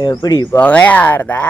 எப்படி புகையாருதா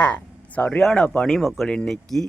சரியான பனி மக்கள் இன்னைக்கு.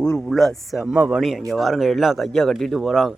ஊர் ஃபுல்லாக செம்ம பனி. இங்கே பாருங்க எல்லாம் கையாக கட்டிட்டு போகிறாங்க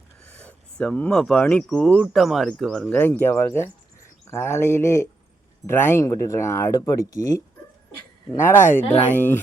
செம்ம பனி கூட்டமாக இருக்குது பாருங்க. இங்கே பாருங்க காலையிலே டிராயிங் போட்டுட்ருக்காங்க அடுப்படிக்கு. என்னடா இது டிராயிங்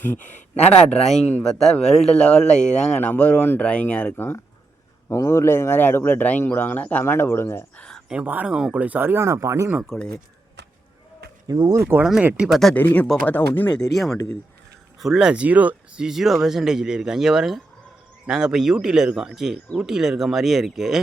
என்னடா டிராயிங்னு பார்த்தா வேர்ல்டு லெவலில் இதுதாங்க நம்பர் ஒன் டிராயிங்காக இருக்கும். உங்கள் ஊரில் இது மாதிரி அடுப்பில் டிராயிங் போடுவாங்கன்னா கமெண்டை போடுங்க. என் பாருங்கள் மக்களே சரியான பனி மக்களே. எங்கள் ஊர் குழந்தை எட்டி பார்த்தா தெரியும். இப்போ பார்த்தா ஒன்றுமே தெரிய மாட்டேங்குது. ஃபுல்லாக ஜீரோ ஜீரோ பர்சன்டேஜில் இருக்குது அங்கே பாருங்கள் நாங்கள் இப்போ யூட்டியில் இருக்கோம். சி ஊட்டியில் இருக்க மாதிரியே இருக்குது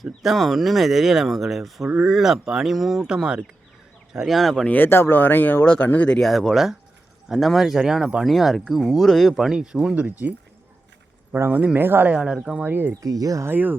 சுத்தமாக ஒன்றுமே தெரியலை மக்களே. ஃபுல்லாக பனி மூட்டமாக இருக்குது சரியான பனி. ஏத்தாப்பில் வரீங்க கூட கண்ணுக்கு தெரியாத போல். அந்த மாதிரி சரியான பனியாக இருக்குது ஊரே பனி சூழ்ந்துருச்சு. இப்போ நாங்கள் வந்து மேகாலயாவில் இருக்க மாதிரியே இருக்குது ஏ ஆயோ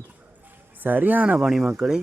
சரியான பனி மக்களே.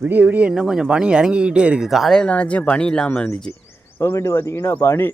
விடிய விடிய இன்னும் கொஞ்சம் பனி இறங்கிக்கிட்டே இருக்குது காலையில் நினச்சும் பனி இல்லாமல் இருந்துச்சு. அப்புறமேட்டு பார்த்தீங்கன்னா பனி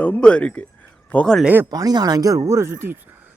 ரொம்ப இருக்குது புகழ்லே பனி தான் அங்கே ஊரை சுற்றி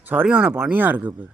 சரியான பனியாக இருக்குது இப்போ.